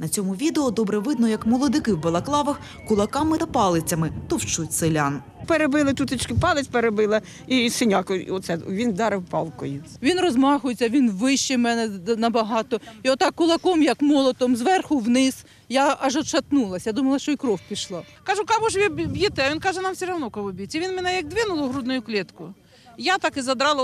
На цьому відео добре видно, як молодики в балаклавах кулаками та палицями товчуть селян. Перебили тутечки, палець перебила і синяк. Оце він вдарив палкою. Він розмахується, він вище мене набагато. І отак кулаком, як молотом, зверху вниз. Я аж отшатнулася. Я думала, що і кров пішла. Кажу, кого ж ви б'єте? Він каже, нам все одно кого б'ють. І він мене як двинуло в грудну клітку Я так і задрала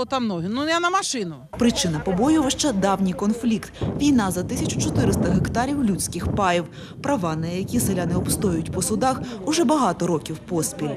отам ноги. Ну я на машину. Причина побоювища – давній конфлікт. Війна за 1400 гектарів людських паїв. Права, на які селяни обстоюють по судах, уже багато років поспіль.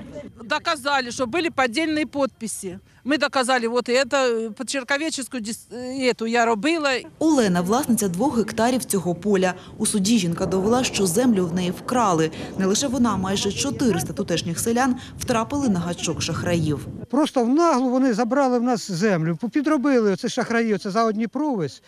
Доказали, что были поддельные подписи. Мы доказали, вот и это, э, под Черковеческую дис- э, эту я робила. Олена – власниця двох гектарів цього поля. У суді жінка довела, що землю в неї вкрали. Не лише вона, майже 400 тутешніх селян втрапили на гачок шахраїв. Просто в наглу вони забрали в нас землю, підробили оце шахраї, це за Дніпровець,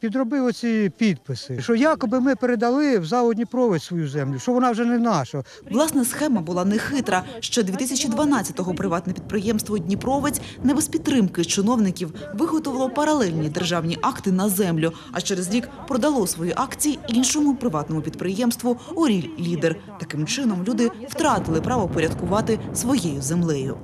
підробив оці підписи, що якоби ми передали в ЗАО Дніпровець свою землю, що вона вже не наша. Власне, схема була нехитра. Ще 2012-го приватне підприємство «Дніпровець» не без підтримки чиновників виготовило паралельні державні акти на землю, а через рік продало свої акції іншому приватному підприємству «Оріль Лідер». Таким чином люди втратили право порядкувати своєю землею.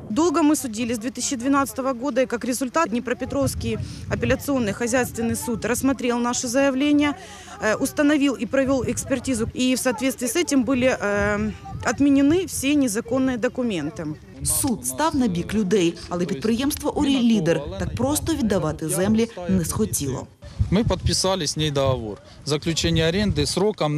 Долго мы судили с 2012 года, и как результат Днепропетровский апелляционный хозяйственный суд рассмотрел наше заявление, э, установил и провел экспертизу, и в соответствии с этим были э, отменены все незаконные документы. Суд став на бік людей, але підприємство «Оріль Лідер» так просто віддавати землі не схотіло. Мы подписали с ней договор. Заключение аренды сроком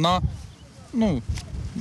на, ну,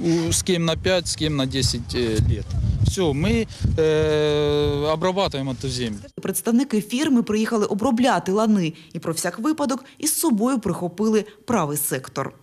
у- с кем на 5, с кем на 10 э, лет. Все, мы э, обрабатываем эту землю. Представники фірми приїхали обробляти лани і про всяк випадок із собою прихопили правий сектор.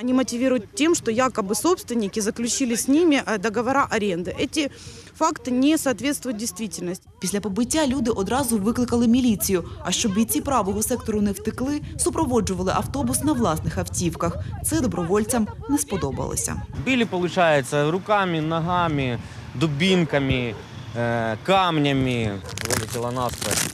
Они мотивируют тем, что якобы собственники заключили с ними э, договора аренды. Эти факты не соответствуют действительности. Після побиття люди одразу викликали міліцію. А щоб бійці правого сектору не втекли, супроводжували автобус на власних автівках. Це добровольцям не сподобалося. Били, получается, руками, ногами, дубинками, э, камнями. Вылетела насквозь,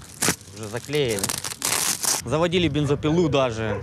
уже заклеили. Заводили бензопилу даже.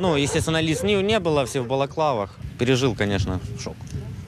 Ну, естественно, лиц не, не было, все в балаклавах. Пережил, конечно, шок.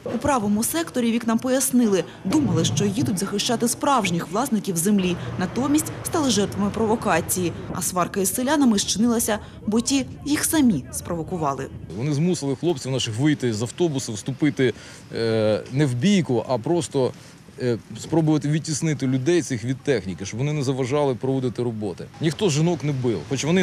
У правому секторі вікнам пояснили, думали, що їдуть захищати справжніх власників землі. Натомість стали жертвами провокації. А сварка із селянами щинилася, бо ті їх самі спровокували. Вони змусили хлопців наших вийти з автобусу, вступити е, не в бійку, а просто е, спробувати відтіснити людей цих від техніки, щоб вони не заважали проводити роботи. Ніхто жінок не бив, хоч вони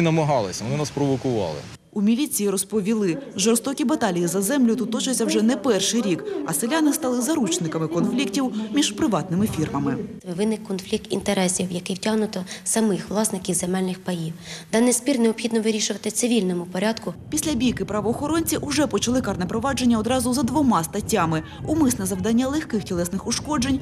намагалися, вони нас провокували. У міліції розповіли, жорстокі баталії за землю тут точаться вже не перший рік, а селяни стали заручниками конфліктів між приватними фірмами. Виник конфлікт інтересів, який втягнуто самих власників земельних паїв. Даний спір необхідно вирішувати цивільному порядку. Після бійки правоохоронці уже почали карне провадження одразу за двома статтями: умисне завдання легких тілесних ушкоджень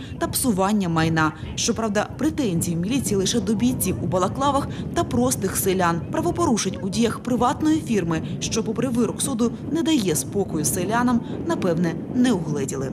та псування майна. Щоправда, претензії в міліції лише до бійців у балаклавах та простих селян. Правопорушень у діях приватної фірми, що, попри вирок суду, не дає спокою селянам, напевне, не угледіли.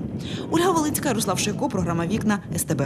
Ольга Волинська, Ярослав Шейко, програма Вікна СТБ.